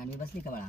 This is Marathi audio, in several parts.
बसली का बाळा?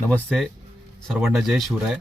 नमस्ते सर्वांना जय शिवराय.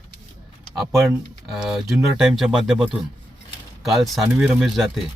आपण अ, जुन्नर टाईमच्या माध्यमातून काल सानवी रमेश जाते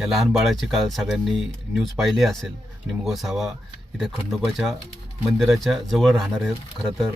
या लहान बाळाची काल सगळ्यांनी न्यूज पाहिली असेल. निमगोसावा इथे खंडोबाच्या मंदिराच्या जवळ राहणारे खरं तर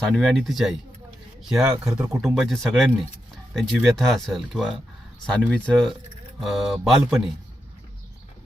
सानवी आणि तिची आई. ह्या खरं तर कुटुंबाची सगळ्यांनी त्यांची व्यथा असेल किंवा सानवीचं अ, बालपणी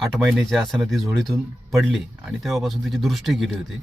आठ महिन्याची असताना ती झोळीतून पडली आणि तेव्हापासून तिची दृष्टी गेली होती.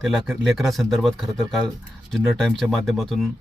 त्या लेकरा लेकरासंदर्भात खरं तर काल जुन्नर टाईमच्या माध्यमातून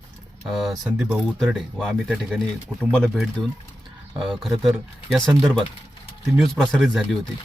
संदीप भाऊ उतरडे व आम्ही त्या ठिकाणी कुटुंबाला भेट देऊन खरं तर या संदर्भात ती न्यूज प्रसारित झाली होती.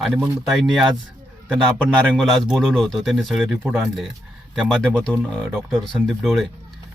आणि मग ताईंनी आज त्यांना आपण नारायणगावला आज बोलवलं होतं. त्यांनी सगळे रिपोर्ट आणले. त्या माध्यमातून डॉक्टर संदीप डोळे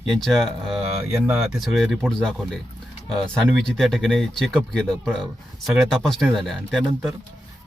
यांच्या यांना ते सगळे रिपोर्ट दाखवले. सानवीची त्या ठिकाणी चेकअप केलं प्र सगळ्या तपासण्या झाल्या. आणि त्यानंतर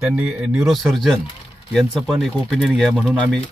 त्यांनी न्यूरोसर्जन यांचं पण एक ओपिनियन घ्या म्हणून आम्ही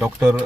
doctor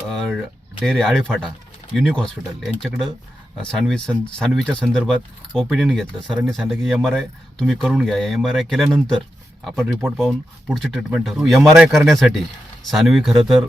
Dere Alephata unique hospital यांच्याकडं सानवी सं सानवीच्या संदर्भात ओपिनियन घेतलं. सरांनी सांगितलं की एम आर आय तुम्ही करून घ्या. एम आर आय केल्यानंतर आपण रिपोर्ट पाहून पुढची ट्रीटमेंट ठरवू. एम आर आय करण्यासाठी सानवी खरं तर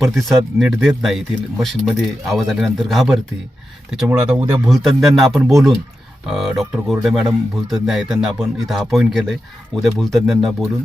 प्रतिसाद नीट देत नाही. ती मशीनमध्ये आवाज आल्यानंतर घाबरते. त्याच्यामुळे आता उद्या भूलतज्ञांना आपण बोलून डॉक्टर गोरडे मॅडम भूलतज्ञ आहे त्यांना आपण इथं अपॉइंट केलं आहे उद्या भूलतज्ञांना बोलून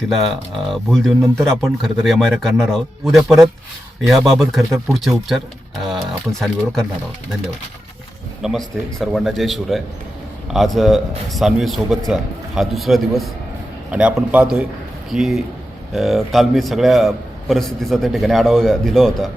तिला भूल देऊन नंतर आपण खरं तर एम आय आर करणार आहोत. उद्या परत याबाबत खरं तर पुढचे उपचार आपण सानवीवर करणार आहोत. धन्यवाद. नमस्ते. सर्वांना जय शिवराय. आज सानवीसोबतचा हा दुसरा दिवस आणि आपण पाहतोय की काल मी सगळ्या परिस्थितीचा त्या ठिकाणी आढावा दिला होता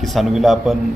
की सानवीला आपण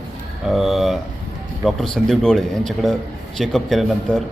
डॉक्टर संदीप डोळे यांच्याकडं चेकअप केल्यानंतर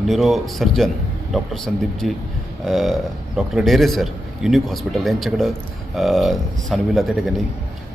neuro surgeon doctor Sandeepji doctor Dere sir unique hospital यांच्याकडं सानवीला त्या ठिकाणी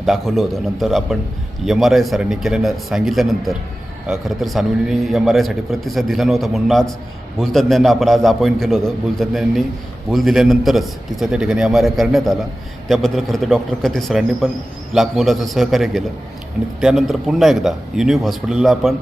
दाखवलं होतं. नंतर आपण एम आर आय सरांनी केल्यानं सांगितल्यानंतर खरं तर सानवींनी एम आर आयसाठी प्रतिसाद दिला नव्हता म्हणून आज भूलतज्ञांना आपण आज अपॉइंट केलं होतं. भूलतज्ञांनी भूल दिल्यानंतरच तिचं त्या ठिकाणी एम आर आय करण्यात आला. त्याबद्दल खरं तर डॉक्टर कथे सरांनी पण लाख मुलाचं सहकार्य केलं. आणि त्यानंतर पुन्हा एकदा युनिक हॉस्पिटलला आपण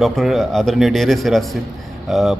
डॉक्टर आदरणीय डेरे सर असतील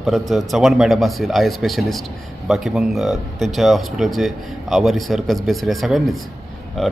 परत चव्हाण मॅडम असतील आय स्पेशलिस्ट बाकी मग त्यांच्या हॉस्पिटलचे आवारी सर कसबे सर या सगळ्यांनीच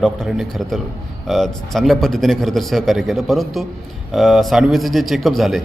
डॉक्टरांनी खरं तर चांगल्या पद्धतीने खरं तर सहकार्य केलं. परंतु अ, जे चेकअप झाले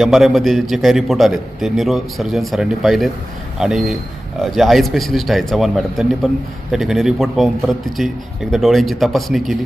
एम आर आयमध्ये जे काही रिपोर्ट आलेत ते निरो सर्जन सरांनी पाहिलेत. आणि जे आय स्पेशलिस्ट आहेत चव्हाण मॅडम त्यांनी पण त्या ठिकाणी रिपोर्ट पाहून परत तिची एकदा डोळ्यांची तपासणी केली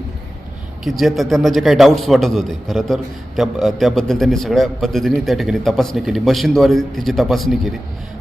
की जे त्यांना जे काही डाऊट्स वाटत होते खरं तर त्या त्याबद्दल त्यांनी सगळ्या पद्धतीने त्या ठिकाणी तपासणी केली. मशीनद्वारे तिची तपासणी केली.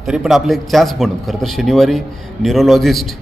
तरी पण आपले एक चान्स म्हणून खरं तर शनिवारी न्युरोलॉजिस्ट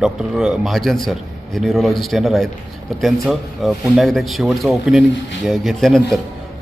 डॉक्टर महाजन सर हे न्युरोलॉजिस्ट येणार आहेत. तर त्यांचं पुन्हा एकदा एक शेवटचं ओपिनियन घेतल्यानंतर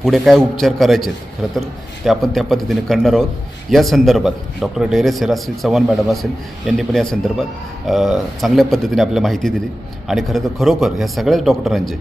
पुढे काय उपचार करायचे आहेत? खरं तर ते आपण त्या पद्धतीने करणार आहोत. या संदर्भात डॉक्टर डेरे सर असतील चव्हाण मॅडम असेल यांनी पण या संदर्भात चांगल्या पद्धतीने आपल्याला माहिती दिली. आणि खरं तर खरोखर ह्या सगळ्याच डॉक्टरांचे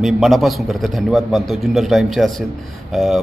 मी मनापासून खरं तर धन्यवाद मानतो. जुन्नर टाईमचे असेल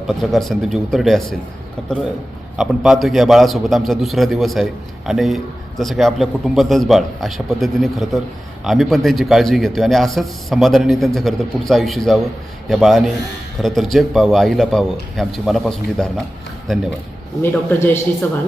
पत्रकार संदीपजी उतरडे असेल खरं तर आपण पाहतो की या बाळासोबत आमचा दुसरा दिवस आहे आणि जसं काही आपल्या कुटुंबातच बाळ अशा पद्धतीने खरं तर आम्ही पण त्यांची काळजी घेतो आणि असंच समाधानाने त्यांचं खरं तर पुढचं आयुष्य जावं या बाळाने खरं तर जग पाहावं आईला पाहावं ही आमची मनापासूनची धारणा. धन्यवाद. मी डॉक्टर जयश्री चव्हाण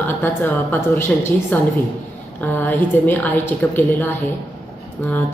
आताच पाच वर्षांची सानवी. अ, हिचे मी आय चेकअप केलेलं आहे.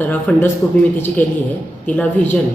तर फंडस्कोपी मी तिची केली आहे. तिला व्हिजन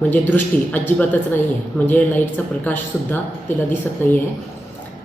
म्हणजे दृष्टी अजिबातच नाही आहे म्हणजे लाईटचा प्रकाशसुद्धा तिला दिसत नाही आहे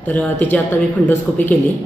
तर तिची आता मी फंडोस्कोपी केली.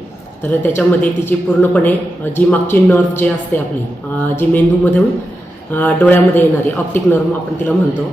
तर त्याच्यामध्ये तिची पूर्णपणे जी मागची नर्व जी असते आपली जी मेंदूमधून डोळ्यामध्ये येणारी ऑप्टिक नर्व आपण तिला म्हणतो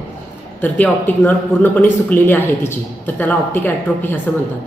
तर ती ऑप्टिक नर्व पूर्णपणे सुकलेली आहे तिची. तर त्याला ऑप्टिक ॲट्रोफी असं म्हणतात.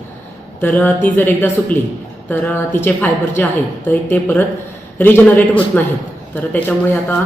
तर ती जर एकदा सुकली तर तिचे फायबर जे आहेत तर ते परत रिजनरेट होत नाहीत. तर त्याच्यामुळे आता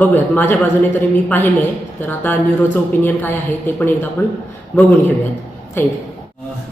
बघूयात. माझ्या बाजूने तरी मी पाहिलं आहे तर आता न्यूरोचं ओपिनियन काय आहे ते पण एकदा आपण बघून घेऊयात. थँक्यू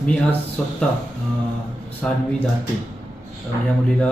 मी आज स्वतः सानवी जाते. या मुलीला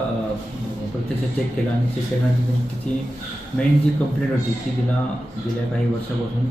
प्रत्यक्ष चेक केला आणि चेक केल्यानंतर तिची मेन जी कंप्लेंट होती ती तिला गेल्या काही वर्षापासून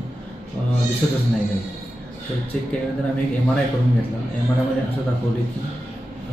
दिसतच नाही काही. तर चेक केल्यानंतर आम्ही एक एम आर आय करून घेतला. एम आर आयमध्ये असं दाखवले की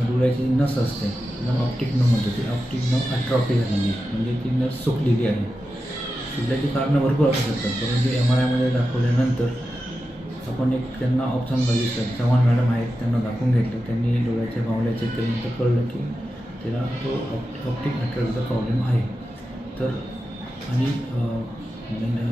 डोळ्याची नस असते. तिला ऑप्टिक न म्हणतो ती. ऑप्टिक न अट्रॉपी झालेली म्हणजे ती नस सुकलेली आहे. सुकल्याची कारणं भरपूर असू शकतात. परंतु एम आर आयमध्ये दाखवल्यानंतर आपण एक त्यांना ऑप्शन बघितलं. चव्हाण मॅडम आहेत त्यांना दाखवून घेतलं. त्यांनी डोळ्याच्या बावल्याचे केल्यानंतर कळलं की त्याला तो ऑप ऑप्टिक अट्रॅक्टचा प्रॉब्लेम आहे. तर आणि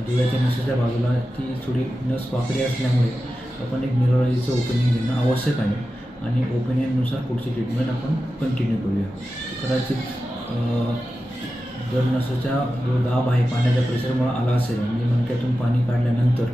डोळ्याच्या नसेच्या बाजूला ती थोडी नस वाकडी असल्यामुळे आपण एक न्यूरोलॉजीचं ओपिनियन घेणं आवश्यक आहे. आणि ओपिनियननुसार पुढची ट्रीटमेंट आपण कंटिन्यू करूया. कदाचित जर नसाच्या जो दाब आहे पाण्याच्या प्रेशरमुळे आला असेल म्हणजे मणक्यातून पाणी काढल्यानंतर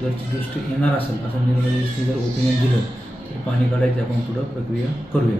जर दृष्टी येणार असेल असं न्यूरोलॉजिस्टने जर ओपिनियन दिलं तर पाणी काढायची आपण पुढं प्रक्रिया करूया.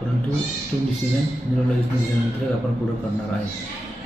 परंतु तो डिसिजन न्यूरोलॉजिस्टने दिल्यानंतर आपण पुढं करणार आहे.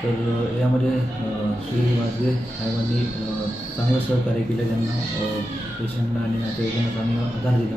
तर यामध्ये सुरेश वाजगे साहेबांनी चांगलं सहकार्य केलं त्यांना पेशंटला आणि नातेवाईकांना चांगला आधार दिला.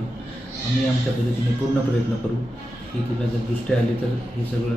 आम्ही आमच्या पद्धतीने पूर्ण प्रयत्न करू की तिला जर दृष्टी आली तर हे सगळं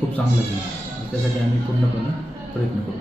खूप चांगलं होईल. त्यासाठी आम्ही पूर्णपणे प्रयत्न करू.